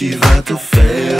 Ativa teu fé.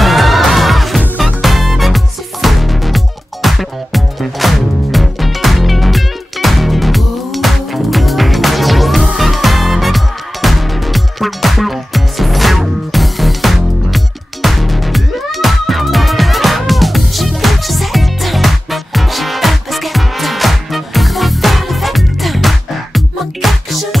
I.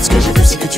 Скажи, ты всегда